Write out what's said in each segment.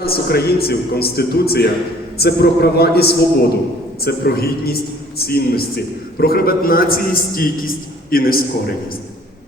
нас, українців, Конституція це про права і свободу, це про гідність, цінності, про хребет нації, стійкість і нескореність.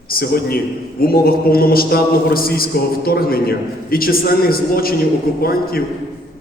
Сьогодні в умовах повномасштабного російського вторгнення і численних злочинів окупантів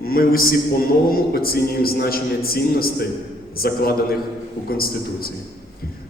ми усі по-новому оцінюємо значення цінностей, закладених у Конституції.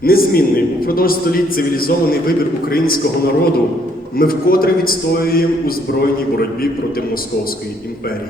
Незмінний упродовж століть цивілізований вибір українського народу ми вкотре відстоюємо у збройній боротьбі проти Московської імперії.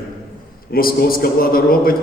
Московська влада робить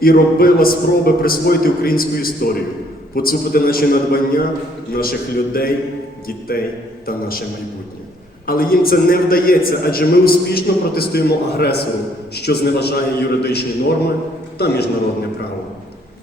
і робила спроби присвоїти українську історію, поцупити наші надбання, наших людей, дітей та наше майбутнє. Але їм це не вдається, адже ми успішно протестуємо агресору, що зневажає юридичні норми та міжнародне право.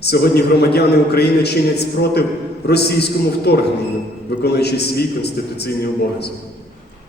Сьогодні громадяни України чинять спротив російському вторгненню, виконуючи свій конституційний обов'язок.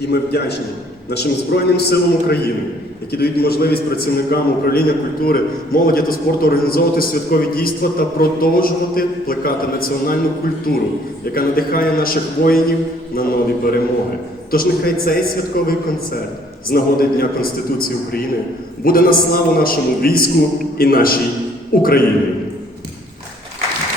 І ми вдячні нашим Збройним силам України, які дають можливість працівникам управління культури, молоді та спорту організовувати святкові дійства та продовжувати плекати національну культуру, яка надихає наших воїнів на нові перемоги. Тож нехай цей святковий концерт з нагоди Дня Конституції України буде на славу нашому війську і нашій Україні.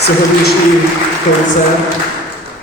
Сьогоднішній концерт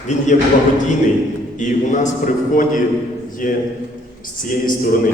він є благодійний, і у нас при вході є з цієї сторони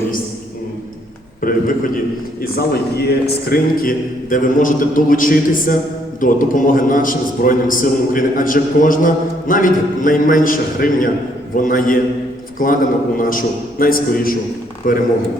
при виході із зали є скриньки, де ви можете долучитися до допомоги нашим Збройним силам України, адже кожна, навіть найменша гривня, вона є вкладена у нашу найскорішу перемогу.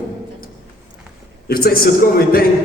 І в цей святковий день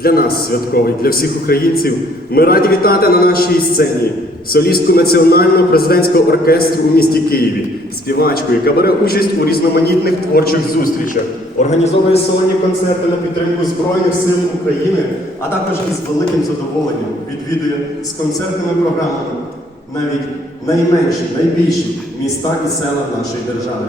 для нас святковий, для всіх українців. Ми раді вітати на нашій сцені солістку Національного президентського оркестру у місті Києві, співачку, яка бере участь у різноманітних творчих зустрічах, організовує сольні концерти на підтримку Збройних сил України, а також із великим задоволенням відвідує з концертними програмами навіть найменші, найбільші міста і села нашої держави,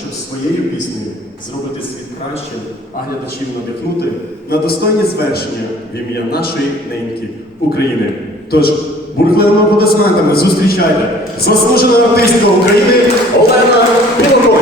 щоб своєю піснею зробити світ кращим, а глядачів надихнути на достойні звершення в ім'я нашої неньки України. Тож бурхливими аплодисментами зустрічайте заслуженого артистка України Олена Білокова.